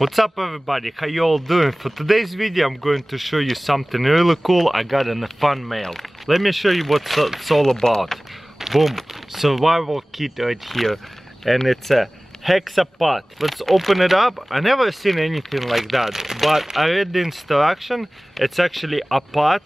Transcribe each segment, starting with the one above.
What's up everybody, how you all doing? For today's video I'm going to show you something really cool I got in a fun mail. Let me show you what it's all about. Boom, survival kit right here. And it's a Hexa Pot. Let's open it up. I never seen anything like that. But I read the instruction. It's actually a pot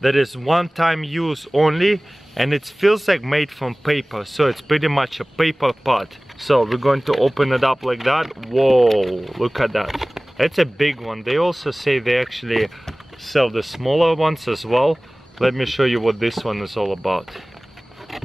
that is one time use only and it feels like made from paper so it's pretty much a paper pot. So we're going to open it up like that. Whoa look at that. It's a big one. They also say they actually sell the smaller ones as well. Let me show you what this one is all about.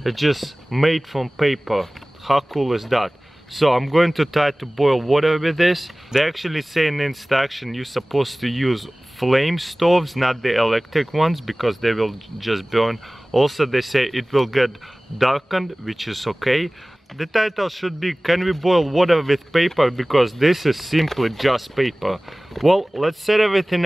It's just made from paper. How cool is that? So I'm going to try to boil water with this. They actually say in the instruction you're supposed to use flame stoves, not the electric ones, because they will just burn. Also, they say it will get darkened, which is okay. The title should be, can we boil water with paper? Because this is simply just paper. Well, let's set everything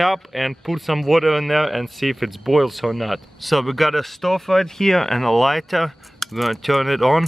up and put some water in there and see if it boils or not. So we got a stove right here and a lighter. We're gonna turn it on.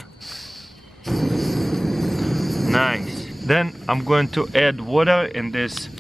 Nice. Then I'm going to add water in this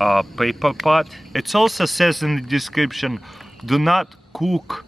uh, paper pot. It also says in the description, do not cook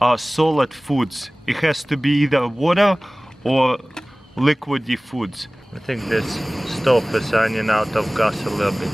uh, solid foods. It has to be either water or liquidy foods. I think this stove is running out of gas a little bit.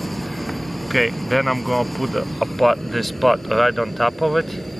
Okay, then I'm gonna put a, a pot, this pot right on top of it.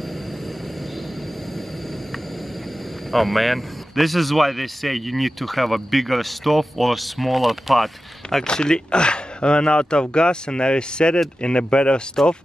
Oh man, this is why they say you need to have a bigger stove or a smaller pot. Actually, uh, ran out of gas and I reset it in a better stove.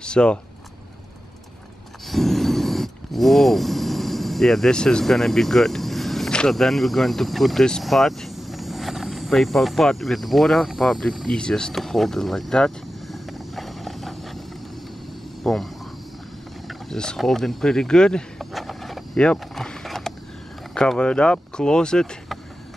So, whoa, yeah, this is gonna be good. So then we're going to put this pot, paper pot with water, probably easiest to hold it like that. Boom. Just holding pretty good. Yep cover it up close it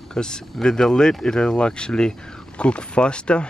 because with the lid it'll actually cook faster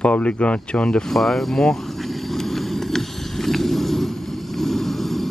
probably gonna turn the fire more.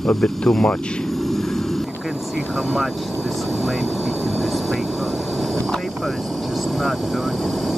A bit too much. You can see how much this flame heat in this paper. The paper is just not burning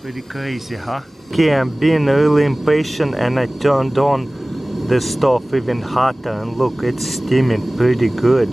pretty crazy huh? Okay i'm being really impatient and i turned on the stove even hotter and look it's steaming pretty good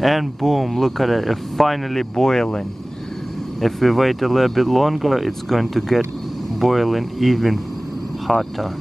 and boom look at it it's finally boiling. If we wait a little bit longer it's going to get boiling even hotter.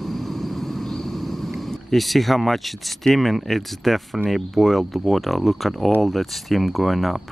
You see how much it's steaming? It's definitely boiled water. Look at all that steam going up.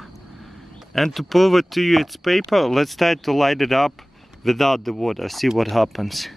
And to prove it to you it's paper. Let's try to light it up without the water. See what happens.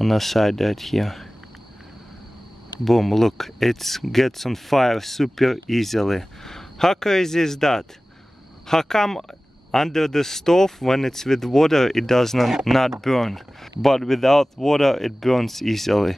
On the side right here boom look it gets on fire super easily. How crazy is that? How come under the stove when it's with water it does not, not burn? But without water it burns easily.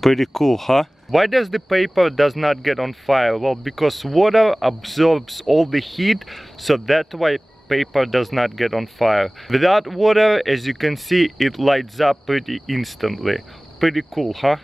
Pretty cool huh? Why does the paper does not get on fire? Well because water absorbs all the heat so that's why paper does not get on fire. Without water as you can see it lights up pretty instantly. Pretty cool huh